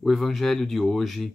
O Evangelho de hoje,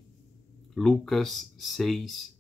Lucas 6,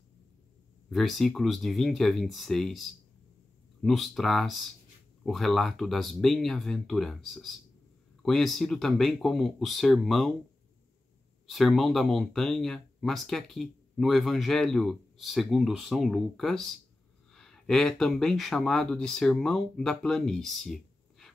versículos de 20 a 26, nos traz o relato das bem-aventuranças, conhecido também como o Sermão, Sermão da Montanha, mas que aqui no Evangelho segundo São Lucas é também chamado de Sermão da Planície,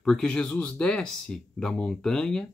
porque Jesus desce da montanha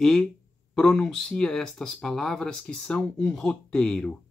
e pronuncia estas palavras que são um roteiro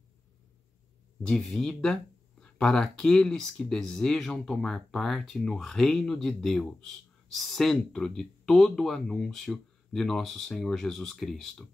de vida para aqueles que desejam tomar parte no reino de Deus, centro de todo o anúncio de nosso Senhor Jesus Cristo.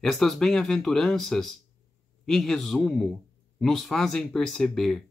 Estas bem-aventuranças, em resumo, nos fazem perceber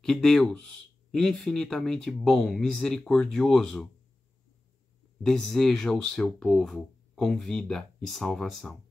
que Deus, infinitamente bom, misericordioso, deseja o seu povo com vida e salvação.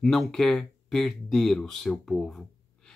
Não quer perder o seu povo.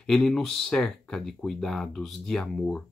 Ele nos cerca de cuidados, de amor.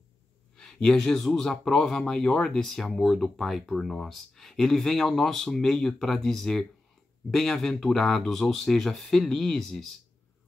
E é Jesus a prova maior desse amor do Pai por nós. Ele vem ao nosso meio para dizer: bem-aventurados, ou seja, felizes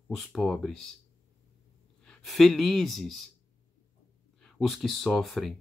os pobres. Felizes os que sofrem.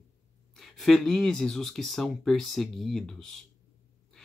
Felizes os que são perseguidos.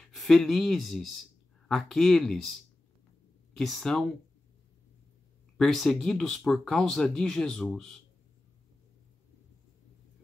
Felizes aqueles que são perseguidos por causa de Jesus.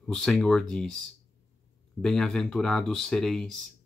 O Senhor diz: Bem-aventurados sereis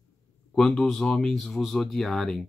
quando os homens vos odiarem,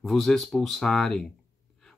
vos expulsarem,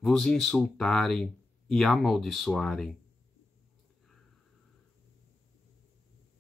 vos insultarem e amaldiçoarem.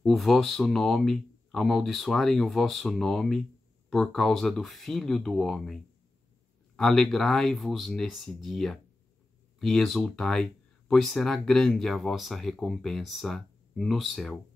O vosso nome, amaldiçoarem o vosso nome por causa do Filho do Homem. Alegrai-vos nesse dia e exultai, pois será grande a vossa recompensa no céu.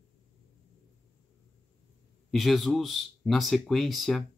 E Jesus, na sequência,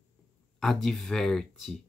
adverte: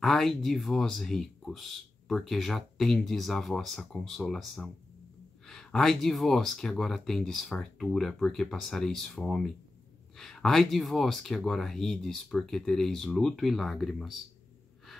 Ai de vós ricos, porque já tendes a vossa consolação. Ai de vós que agora tendes fartura, porque passareis fome. Ai de vós que agora rides, porque tereis luto e lágrimas.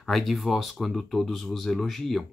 Ai de vós quando todos vos elogiam.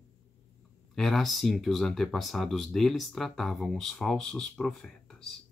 Era assim que os antepassados deles tratavam os falsos profetas.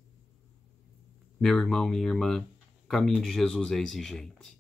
Meu irmão, minha irmã, o caminho de Jesus é exigente.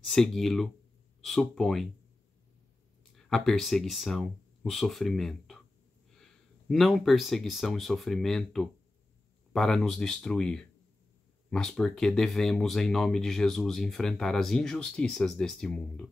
Segui-lo supõe a perseguição, o sofrimento. Não perseguição e sofrimento para nos destruir, mas porque devemos, em nome de Jesus, enfrentar as injustiças deste mundo,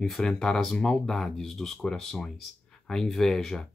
enfrentar as maldades dos corações, a inveja.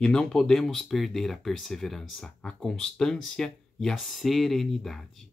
E não podemos perder a perseverança, a constância e a serenidade.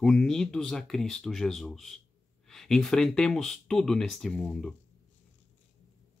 Unidos a Cristo Jesus, enfrentemos tudo neste mundo.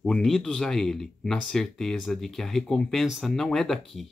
Unidos a Ele, na certeza de que a recompensa não é daqui.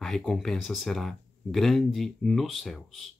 A recompensa será grande nos céus.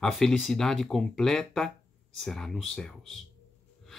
A felicidade completa será nos céus.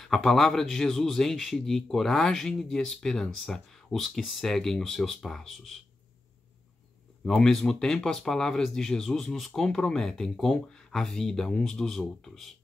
A palavra de Jesus enche de coragem e de esperança os que seguem os seus passos. Ao mesmo tempo, as palavras de Jesus nos comprometem com a vida uns dos outros,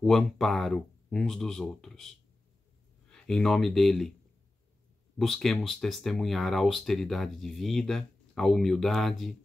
o amparo uns dos outros. Em nome dele, busquemos testemunhar a austeridade de vida, a humildade,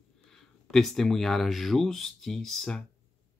testemunhar a justiça,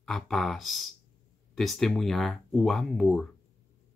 a paz, testemunhar o amor,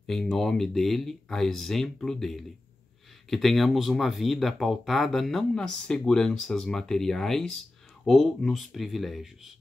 em nome dele, a exemplo dele. Que tenhamos uma vida pautada não nas seguranças materiais ou nos privilégios,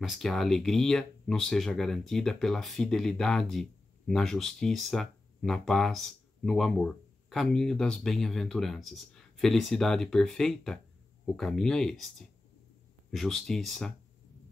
mas que a alegria nos seja garantida pela fidelidade na justiça, na paz, no amor. Caminho das bem-aventuranças. Felicidade perfeita? O caminho é este justiça,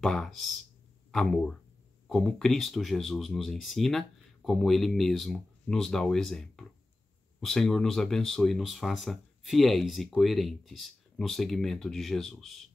paz, amor, como Cristo Jesus nos ensina, como Ele mesmo nos dá o exemplo. O Senhor nos abençoe e nos faça fiéis e coerentes no seguimento de Jesus.